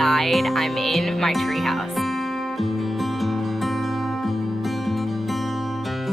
outside. I'm in my treehouse.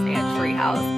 Say a treehouse.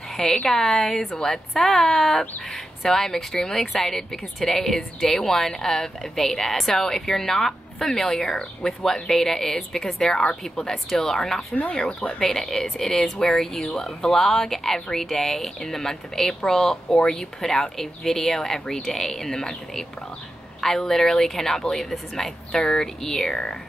Hey guys, what's up? So I'm extremely excited because today is day one of Veda. So if you're not familiar with what Veda is, because there are people that still are not familiar with what Veda is, it is where you vlog every day in the month of April or you put out a video every day in the month of April. I literally cannot believe this is my third year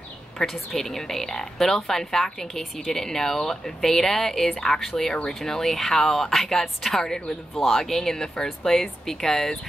participating in Veda. Little fun fact in case you didn't know, Veda is actually originally how I got started with vlogging in the first place because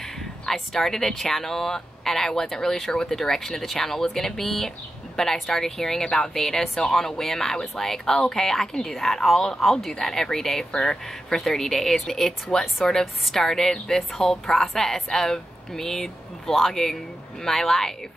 I started a channel and I wasn't really sure what the direction of the channel was gonna be but I started hearing about Veda so on a whim I was like oh okay I can do that I'll I'll do that every day for for 30 days it's what sort of started this whole process of me vlogging my life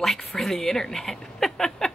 like for the internet.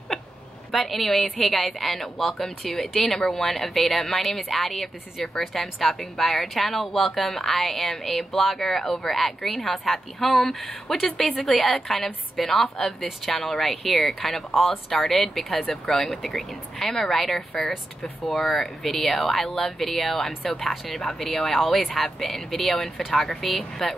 But anyways, hey guys and welcome to day number one of Veda. My name is Addie. If this is your first time stopping by our channel, welcome. I am a blogger over at Greenhouse Happy Home, which is basically a kind of spin-off of this channel right here. It kind of all started because of growing with the greens. I am a writer first before video. I love video. I'm so passionate about video. I always have been. Video and photography. But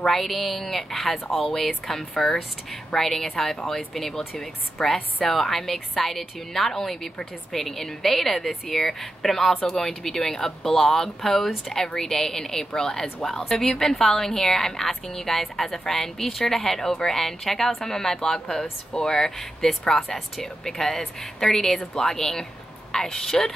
writing has always come first. Writing is how I've always been able to express. So I'm excited to not only be participating in Veda this year, but I'm also going to be doing a blog post every day in April as well. So if you've been following here, I'm asking you guys as a friend, be sure to head over and check out some of my blog posts for this process too, because 30 days of blogging, I should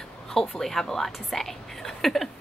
hopefully have a lot to say.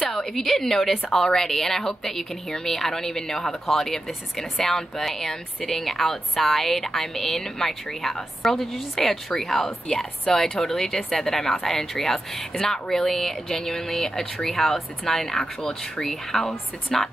So if you didn't notice already, and I hope that you can hear me, I don't even know how the quality of this is gonna sound, but I am sitting outside. I'm in my treehouse. Girl, did you just say a treehouse? Yes, so I totally just said that I'm outside in a treehouse. It's not really genuinely a treehouse. It's not an actual treehouse. It's not,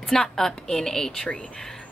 it's not up in a tree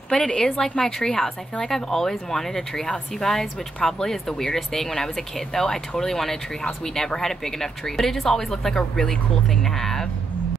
but it is like my treehouse. I feel like I've always wanted a treehouse, you guys, which probably is the weirdest thing when I was a kid though. I totally wanted a treehouse. We never had a big enough tree, but it just always looked like a really cool thing to have.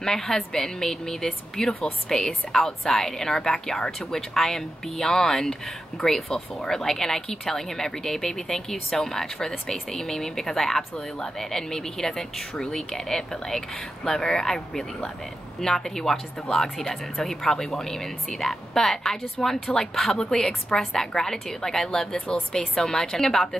My husband made me this beautiful space outside in our backyard to which I am beyond grateful for. Like, and I keep telling him every day, baby, thank you so much for the space that you made me because I absolutely love it. And maybe he doesn't truly get it, but like, lover, I really love it. Not that he watches the vlogs, he doesn't, so he probably won't even see that. But I just want to like publicly express that gratitude. Like, I love this little space so much. And about the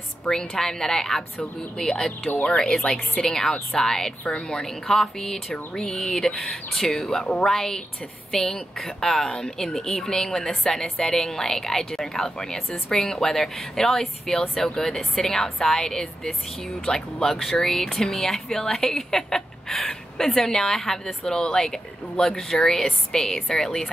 springtime that I absolutely adore is like sitting outside for morning coffee, to read, to write, to think um, in the evening when the sun is setting. Like I just in California, so the spring weather, it always feels so good that sitting outside is this huge like luxury to me, I feel like. but so now I have this little like luxurious space, or at least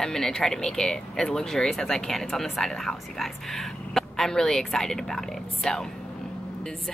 I'm gonna try to make it as luxurious as I can. It's on the side of the house, you guys. But I'm really excited about it, so is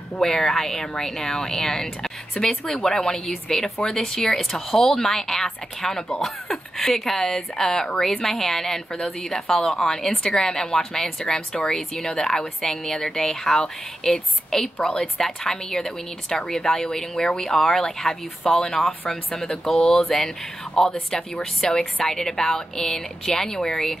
where I am right now and so basically what I want to use Veda for this year is to hold my ass accountable because uh, raise my hand and for those of you that follow on Instagram and watch my Instagram stories, you know that I was saying the other day how it's April. It's that time of year that we need to start reevaluating where we are. Like have you fallen off from some of the goals and all the stuff you were so excited about in January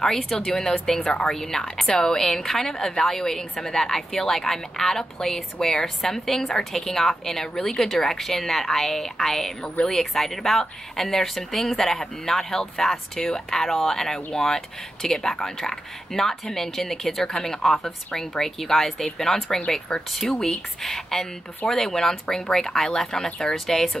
are you still doing those things or are you not? So in kind of evaluating some of that, I feel like I'm at a place where some things are taking off in a really good direction that I, I am really excited about. And there's some things that I have not held fast to at all and I want to get back on track. Not to mention the kids are coming off of spring break, you guys. They've been on spring break for two weeks and before they went on spring break, I left on a Thursday. So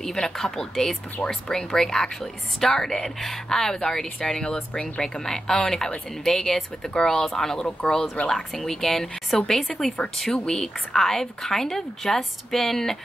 even a couple days before spring break actually started, I was already starting a little spring break of my own. I was in Vegas with the girls on a little girls relaxing weekend. So basically for two weeks, I've kind of just been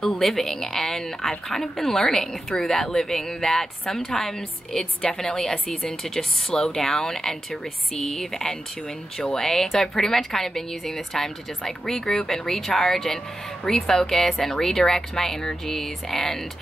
living and I've kind of been learning through that living that sometimes it's definitely a season to just slow down and to receive and to enjoy. So I've pretty much kind of been using this time to just like regroup and recharge and refocus and redirect my energies and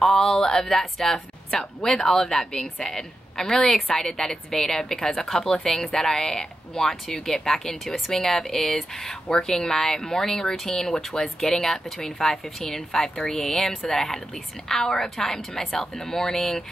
all of that stuff. So with all of that being said, I'm really excited that it's Veda because a couple of things that I want to get back into a swing of is working my morning routine, which was getting up between 5.15 and 5.30 a.m. so that I had at least an hour of time to myself in the morning,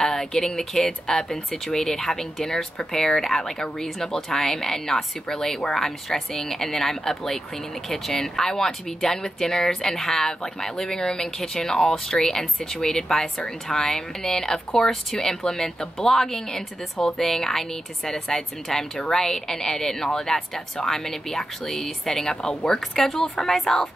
uh, getting the kids up and situated, having dinners prepared at like a reasonable time and not super late where I'm stressing and then I'm up late cleaning the kitchen. I want to be done with dinners and have like my living room and kitchen all straight and situated by a certain time. And then of course to implement the blogging into this whole thing, I need to set aside some time to write and edit and all of that stuff. So I'm gonna be actually setting up a work schedule for myself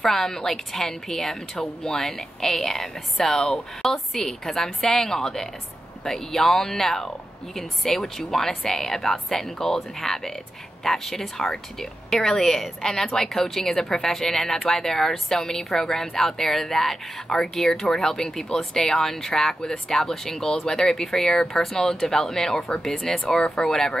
from like 10 p.m. to 1 a.m. So we'll see, because I'm saying all this, but y'all know you can say what you want to say about setting goals and habits that shit is hard to do. It really is. And that's why coaching is a profession and that's why there are so many programs out there that are geared toward helping people stay on track with establishing goals, whether it be for your personal development or for business or for whatever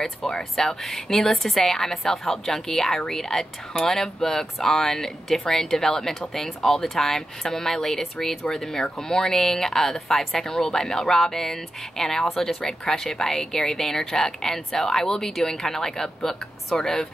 it's for. So needless to say, I'm a self-help junkie. I read a ton of books on different developmental things all the time. Some of my latest reads were The Miracle Morning, uh, The Five Second Rule by Mel Robbins, and I also just read Crush It by Gary Vaynerchuk. And so I will be doing kind of like a book sort of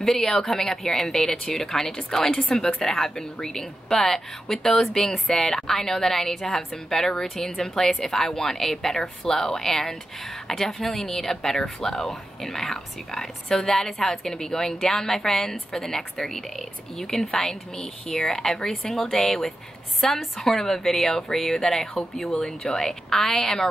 video coming up here in Veda 2 to kind of just go into some books that I have been reading. But with those being said, I know that I need to have some better routines in place if I want a better flow. And I definitely need a better flow in my house, you guys. So that is how it's going to be going down, my friends, for the next 30 days. You can find me here every single day with some sort of a video for you that I hope you will enjoy. I am a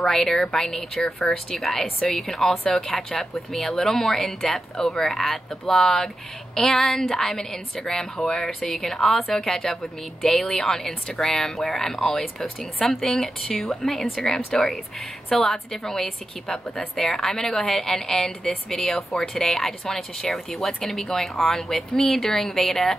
writer by nature first, you guys, so you can also catch up with me a little more in depth over at at the blog and I'm an Instagram whore so you can also catch up with me daily on Instagram where I'm always posting something to my Instagram stories. So lots of different ways to keep up with us there. I'm gonna go ahead and end this video for today. I just wanted to share with you what's gonna be going on with me during Veda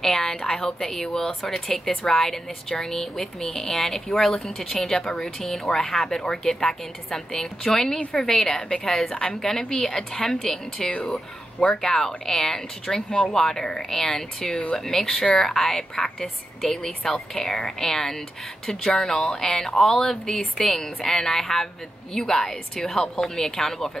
and I hope that you will sort of take this ride and this journey with me. And if you are looking to change up a routine or a habit or get back into something join me for Veda because I'm gonna be attempting to work out and to drink more water and to make sure I practice daily self-care and to journal and all of these things. And I have you guys to help hold me accountable for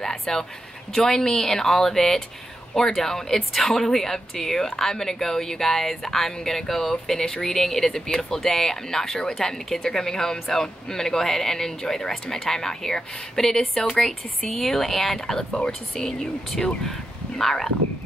that. So join me in all of it or don't. It's totally up to you. I'm gonna go, you guys. I'm gonna go finish reading. It is a beautiful day. I'm not sure what time the kids are coming home, so I'm gonna go ahead and enjoy the rest of my time out here. But it is so great to see you, and I look forward to seeing you tomorrow.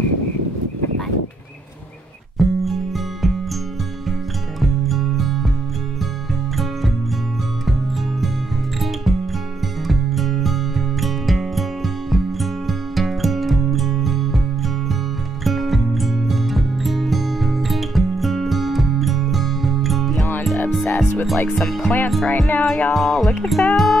Obsessed with like some plants right now, y'all. Look at that.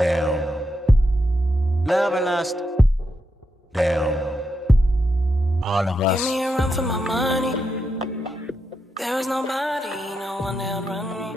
love and lust. Damn. All of us. Give me a run for my money. There is nobody, no one that run me.